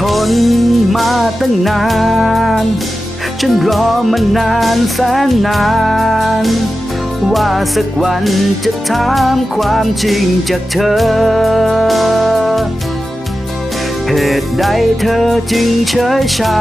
ทนมาตั้งนาน ฉันรอมานานแสนนาน ว่าสักวันจะถามความจริงจากเธอ เหตุใดเธอจึงเฉยชา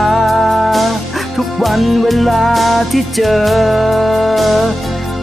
ทุกวันเวลาที่เจอ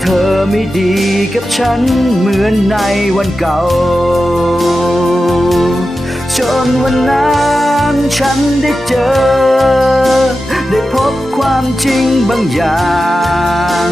เธอไม่ดีกับฉันเหมือนในวันเก่า จนวันนั้น ฉันได้เจอ ได้พบความจริงบางอย่าง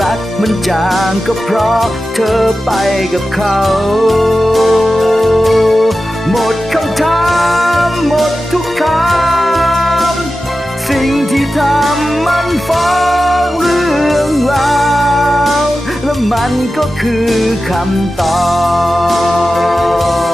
รักมันจางก็เพราะเธอไปกับเขา หมดคำถามหมดทุกคำสิ่งที่ทำมันฟ้องเรื่องราวและมันก็คือคำตอ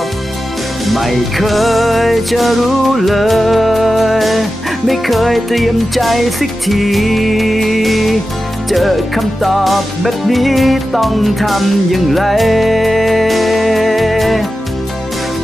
บ ไม่เคยจะรู้เลย ไม่เคยเตรียมใจสักที เจอคำตอบแบบนี้ต้องทำอย่างไร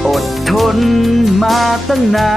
อดทนมาตั้งนา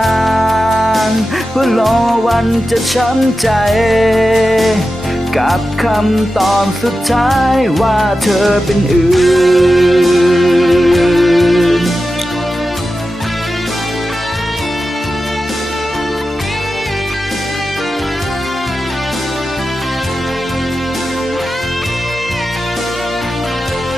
น เพื่อรอวันจะช้ำใจ กับคำตอบสุดท้ายว่าเธอเป็นอื่น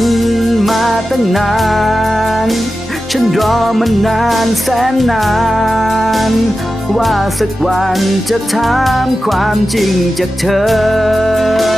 นมาตั้งนาน ฉันรอมันนานแสนนาน ว่าสักวันจะถามความจริงจากเธอ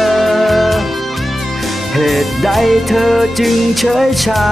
เหตุใดเธอจึงเฉยชา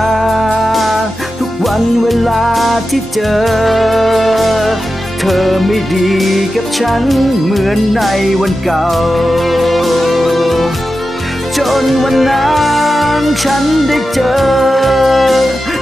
ทุกวันเวลาที่เจอ เธอไม่ดีกับฉันเหมือนในวันเก่า จนวันนั้น ฉันได้เจอ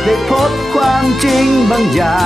ได้พบความจริงบางอย่า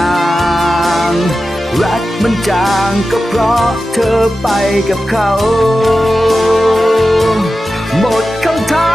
ง รักมันจางก็เพราะเธอไปกับเขา หมดคำถา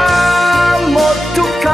มหมดทุกค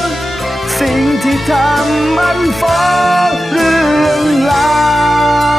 ำสิ่งที่ทำมันฟ้องเรื่องรา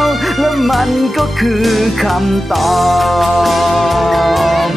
ว และมันก็คือคำตอบ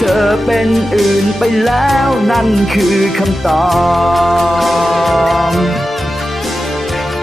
เธอเป็นอื่นไปแล้วนั่นคือคำตอบ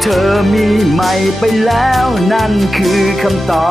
เธอมีใหม่ไปแล้วนั่นคือคำตอ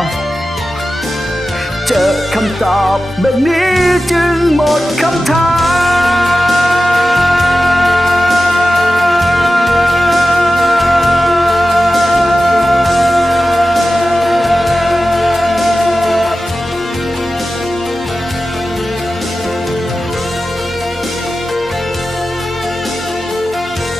บเจอคำตอบแบบนี้จึงหมดคำถาม